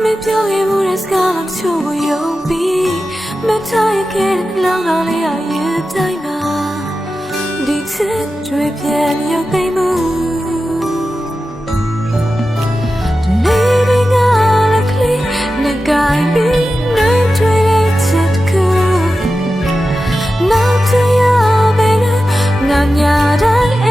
မပြောခဲ့ဘူးတဲ့စကားမှချို့ကိုယုံပြီးမထားရခဲ့တဲ့လောင်းတော်လေးအရင်တိုင်းမှာဒီချစ်တွေပြန်ရုပ်သိမ်းမှု